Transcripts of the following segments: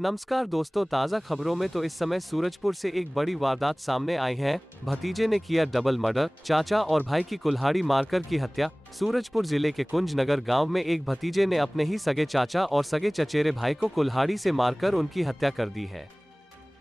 नमस्कार दोस्तों, ताज़ा खबरों में तो इस समय सूरजपुर से एक बड़ी वारदात सामने आई है। भतीजे ने किया डबल मर्डर, चाचा और भाई की कुल्हाड़ी मारकर की हत्या। सूरजपुर ज़िले के कुंज नगर गाँव में एक भतीजे ने अपने ही सगे चाचा और सगे चचेरे भाई को कुल्हाड़ी से मारकर उनकी हत्या कर दी है।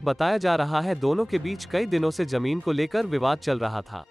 बताया जा रहा है, दोनों के बीच कई दिनों से ज़मीन को लेकर विवाद चल रहा था।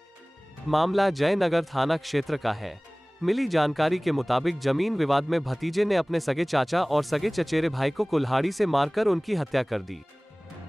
मामला जयनगर थाना क्षेत्र का है। मिली जानकारी के मुताबिक ज़मीन विवाद में भतीजे ने अपने सगे चाचा और सगे चचेरे भाई को कुल्हाड़ी से मारकर उनकी हत्या कर दी।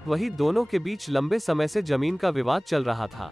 वही दोनों के बीच लंबे समय से ज़मीन का विवाद चल रहा था।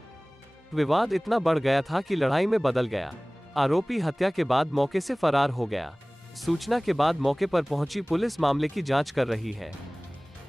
विवाद इतना बढ़ गया था कि लड़ाई में बदल गया। आरोपी हत्या के बाद मौके से फरार हो गया। सूचना के बाद मौके पर पहुँची पुलिस मामले की जाँच कर रही है।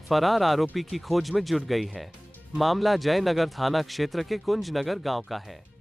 फरार आरोपी की खोज में जुट गई है। मामला जयनगर थाना क्षेत्र के कुंज नगर गाँव का है।